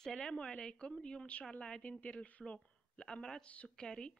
السلام عليكم. اليوم إن شاء الله غادي ندير الفلو الأمراض السكري.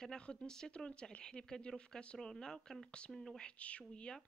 كناخذ نص سيترون تاع الحليب كنديرو في كاسرونه وكنقص منه واحد شوية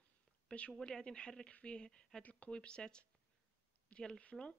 باش هو اللي غادي نحرك فيه هاد القويبسات ديال الفلو.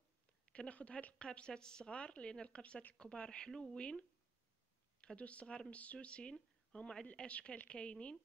كناخذ هاد القابسات الصغار لأن القابسات الكبار حلوين. هادو الصغار مسوسين هما على الأشكال كاينين.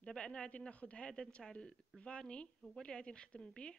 دابا أنا غادي ناخذ هذا نتاع الفاني هو اللي غادي نخدم به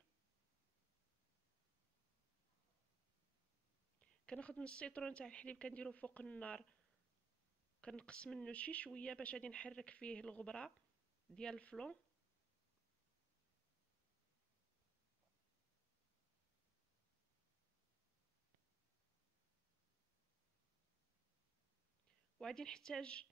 كناخذ نص سيترون تاع الحليب كنديرو فوق النار. كنقص منه شي شوية باش غادي نحرك فيه الغبرة ديال الفلون. وغادي نحتاج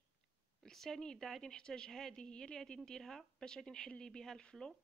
السنيده غادي نحتاج هذه هي اللي غادي نديرها باش غادي نحلي بها الفلون.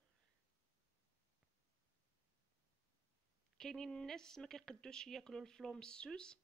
كاينين الناس ما كيقدوش ياكلوا الفلو مسوس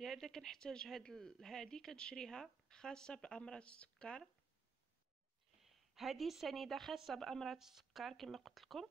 لهذا كنحتاج هاد هادي كنشريها خاصة بأمراض السكر. هذه سنيدة خاصة بأمراض السكر كما قلت لكم.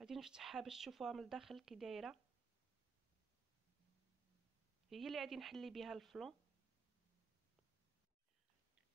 غادي نفتحها باش تشوفوها من الداخل كي دايرة. هي اللي غادي نحلي بها الفلون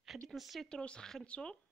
خديت نص ليترو سخنته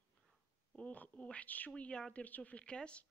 وواحد شوية درتو في الكاس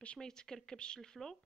باش ما يتكركبش ال flan.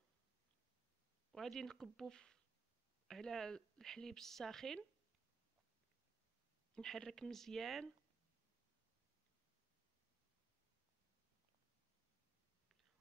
وغادي نكبو على الحليب الساخن. نحرك مزيان.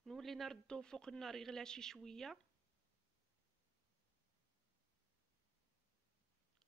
نولي نردو فوق النار يغلى شي شوية.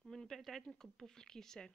ومن بعد عاد نكبو في الكيسان.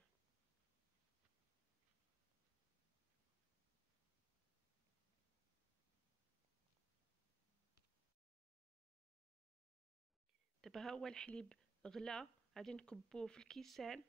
دابا ها هو الحليب غلا غادي نكبوه في الكيسان.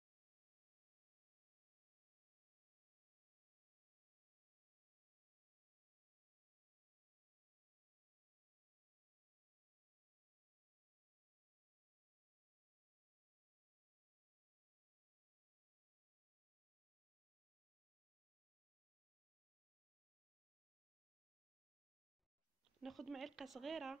ناخذ معلقة صغيرة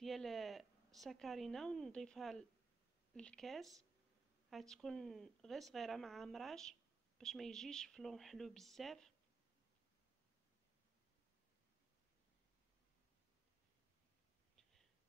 ديال سكرينة ونضيفها للكاس. غتكون غير صغيرة مع مراش باش ما يجيش فلون حلو بزاف.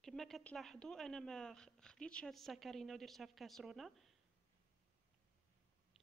كما كتلاحظوا أنا ما خديتش هاد السكرينة ودرتها في كاسرونة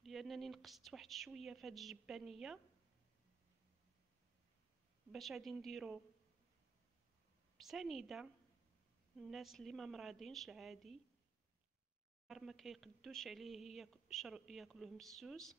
لأنني نقصت واحد شوية في هاد الجبانية. باش غادي نديرو بسنيده الناس اللي ما مرادينش العادي. ما كيقدوش عليه ياكلوه مسوس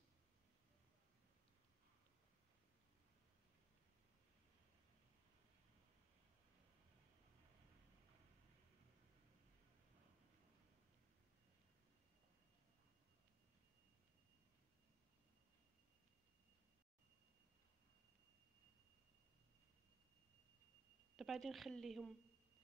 غادي نخليهم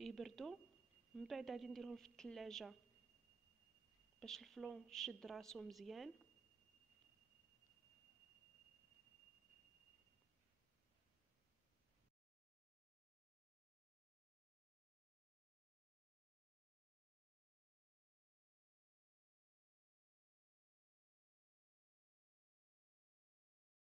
يبردوا من بعد غادي نديرهم في الثلاجه باش الفلون شد راسو مزيان.